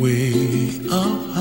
way up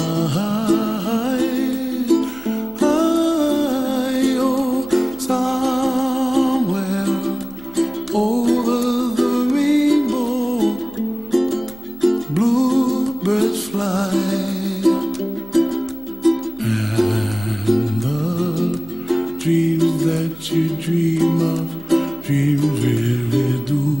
that you dream of, dreams really do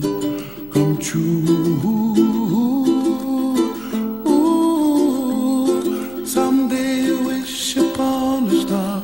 come true. Someday wish upon a star,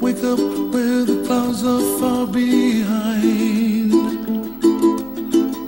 wake up where the clouds are far behind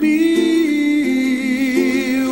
me,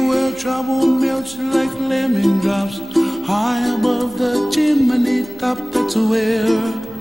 where trouble melts like lemon drops high above the chimney top. That's where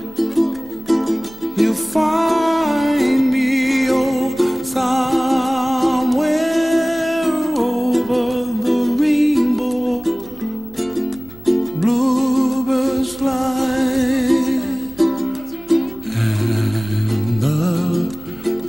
Bluebirds fly, and the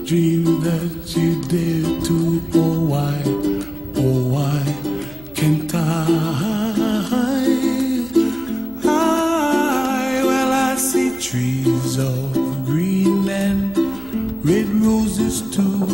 dream that you dare to, oh why, oh why can't I? I, well, I see trees of green and red roses too.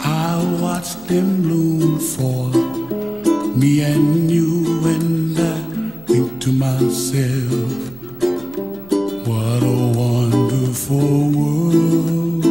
I'll watch them bloom for me and you, I to myself, what a wonderful world.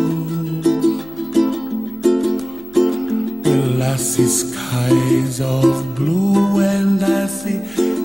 Well, I see skies of blue and I see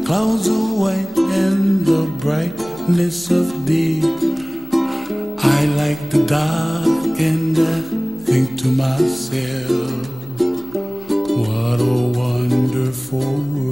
clouds of white and the brightness of day. I like the dark and I think to myself, what a wonderful world.